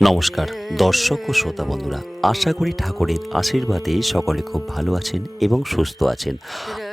নমস্কার, দর্শক ও শ্রোতা বন্ধুরা, আশা করি ঠাকুরের আশীর্বাদে সকলে খুব ভালো আছেন এবং সুস্থ আছেন।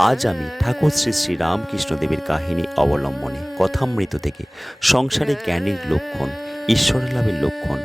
আজ আমি ঠাকুর শ্রী শ্রী রামকৃষ্ণদেবের কাহিনী অবলম্বনে কথামৃত থেকে সংসারে জ্ঞানের লক্ষণ, ঈশ্বর লাভের লক্ষণ,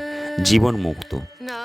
জীবন মুক্ত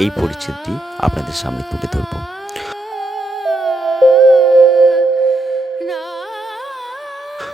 এই পরিচ্ছেদটি আপনাদের সামনে তুলে ধরব।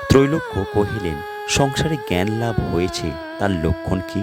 ত্রৈলোক্য কহিলেন, সংসারে জ্ঞান লাভ হয়েছে, তার লক্ষণ কি?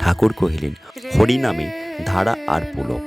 ঠাকুর কহিলেন হরিনামে ধারা আর পুলক।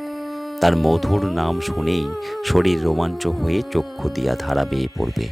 তার মধুর নাম শুনেই শরীর রোমাঞ্চ হয়ে চক্ষু দিয়া ধারা বেয়ে পড়বে।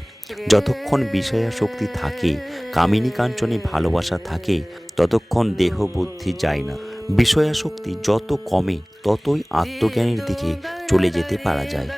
যতক্ষণ বিষয়াশক্তি থাকে, কামিনী কাঞ্চনে ভালোবাসা থাকে, ততক্ষণ দেহ বুদ্ধি যায় না। বিষয়াশক্তি যত কমে, ততই আত্মজ্ঞানের দিকে চলে যেতে পারা যায়,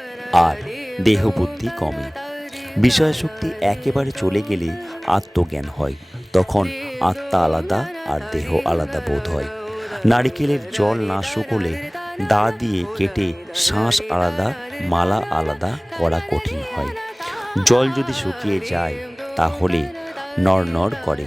আর দেহ বুদ্ধি কমে। বিষয়াশক্তি একেবারে চলে গেলে আত্মজ্ঞান হয়, তখন আত্মা আলাদা আর দেহ আলাদা বোধ হয়। নারিকেলের জল না শুকলে দা দিয়ে কেটে শ্বাস আলাদা, মালা আলাদা করা কঠিন হয়। জল যদি শুকিয়ে যায়, তাহলে নড়নড় করে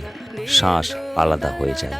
শ্বাস আলাদা হয়ে যায়।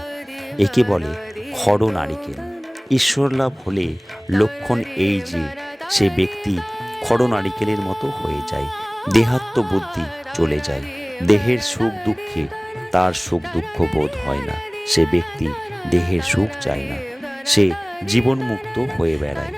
একে বলে খড় নারিকেল। ঈশ্বর লাভ হলে লক্ষণ এই যে, সে ব্যক্তি খড় নারিকেলের মতো হয়ে যায়, দেহাত্ম বুদ্ধি চলে যায়। দেহের সুখ দুঃখে তার সুখ দুঃখ বোধ হয় না। সে ব্যক্তি দেহের সুখ চায় না। সে জীবনমুক্ত হয়ে বেড়ায়।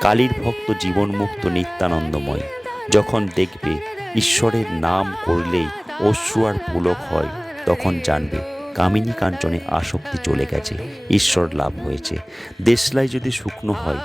কালীর ভক্ত জীবনমুক্ত নিত্যানন্দময়। যখন দেখবে ঈশ্বরের নাম করলেই অশ্রু আর পুলক হয়, তখন জানবে কামিনী কাঞ্চনে আসক্তি চলে গেছে, ঈশ্বর লাভ হয়েছে। দেশলাই যদি শুকনো হয়,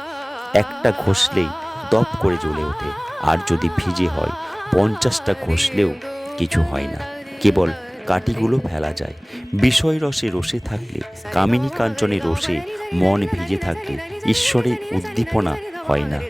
একটা ঘষলেই দপ করে জ্বলে ওঠে। আর যদি ভিজে হয়, পঞ্চাশটা ঘষলেও কিছু হয় না। কেবল কাটিগুলো ফেলা যায়। বিষয় রসে রসে থাকলে, কামিনী কাঞ্চনে রসে মন ভিজে থাকলে ঈশ্বরের উদ্দীপনা হয় না।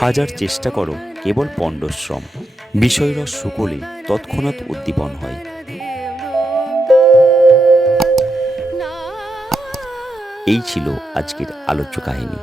হাজার চেষ্টা করো, কেবল পণ্ডশ্রম। বিষয়রস শুকলে তৎক্ষণাৎ উদ্দীপন হয়। এই ছিল আজকের আলোচ্য কাহিনী।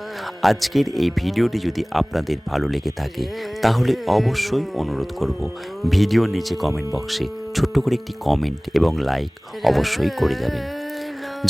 আজকের এই ভিডিওটি যদি আপনাদের ভালো লেগে থাকে, তাহলে অবশ্যই অনুরোধ করব, ভিডিওর নিচে কমেন্ট বক্সে ছোট্ট করে একটি কমেন্ট এবং লাইক অবশ্যই করে যাবেন।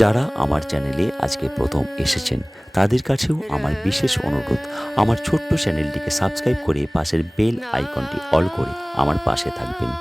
যারা আমার চ্যানেলে আজকে প্রথম এসেছেন, তাদের কাছেও আমার বিশেষ অনুরোধ, আমার ছোট্ট চ্যানেলটিকে সাবস্ক্রাইব করে পাশের বেল আইকনটি অল করে আমার পাশে থাকবেন।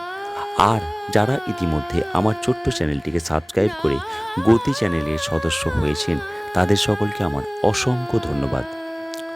আর যারা ইতিমধ্যে আমার ছোট্ট চ্যানেলটিকে সাবস্ক্রাইব করে গতি চ্যানেলের সদস্য হয়েছেন, তাদের সকলকে আমার অসংখ্য ধন্যবাদ।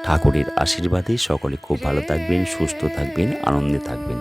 ঠাকুরের আশীর্বাদে সকলে খুব ভালো থাকবেন, সুস্থ থাকবেন, আনন্দে থাকবেন।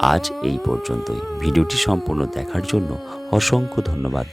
আজ এই পর্যন্তই। ভিডিওটি সম্পূর্ণ দেখার জন্য অসংখ্য ধন্যবাদ।